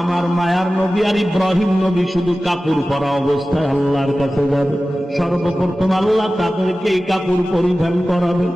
আমার মায়ার নবী আর ইব্রাহিম নবী শুধু কাপড় পরা অবস্থায় আল্লাহর কাছে যাবে। সর্বপ্রথম আল্লাহ তাদেরকে এই কাপড় পরিধান করাবে।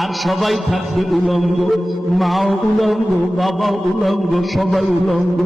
আর সবাই থাকবে উলঙ্গ। মাও উলঙ্গ বাবা উলঙ্গ, সবাই উলঙ্গ।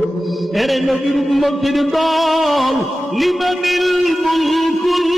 এরে নবীর উন্নতির দল লিমানিল মুলকুল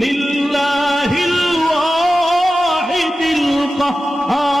লিল্লাহিল ওয়াহিদিল কাহ্হার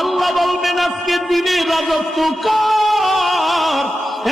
আল্লাহ বলবেন, আজকে দিনে রাজত্ব কার?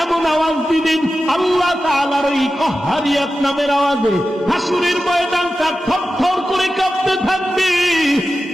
এমন আওয়াজ দিবেন, আল্লাহ তাআলার এই কহারিয়াত নামের আওয়াজে হাসুরের ময়দানটা থরথর করে কাঁপতে থাকবে।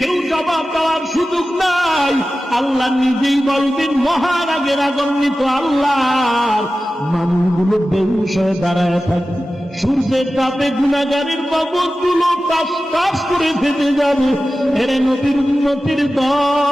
কেউ জবাব দেওয়ার সুযোগ নাই। আল্লাহ নিজেই বলবেন মহারাগের আগন্বিত আল্লাহ। মানুষগুলো হয়ে দাঁড়ায় থাকবে সূর্যের তাপে গুণাগারের বাবদগুলো টাস টাস করে ফেটে যাবে। এরে নদীর উন্নতির দল ওই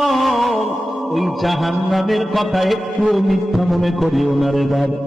জাহান নামের কথা একটু মিথ্যা মনে করি ওনারে বাবা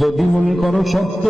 যদি মনে করো সত্য,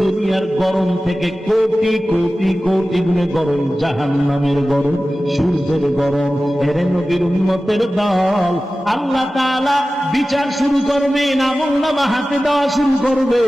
দুনিয়ার গরম থেকে কোটি কোটি কোটি গুণে গরম জাহান নামের গরম, সূর্যের গরম, এরে নবীর উন্মতের দল। আল্লাহ তাআলা বিচার শুরু করবেন, আমল নামা হাতে দেওয়া শুরু করবে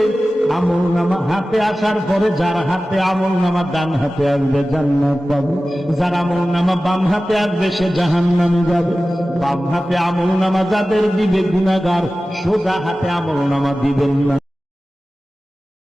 আমল নামা হাতে আসার পরে যার হাতে আমল নামা ডান হাতে আসবে জান্নাত পাবে। যার আমল নামা বাম হাতে আসবে সে জাহান নামে যাবে। বাম হাতে আমল নামা যাদের দিবে গুণাগার সোজা হাতে আমল নামা দিবেন না।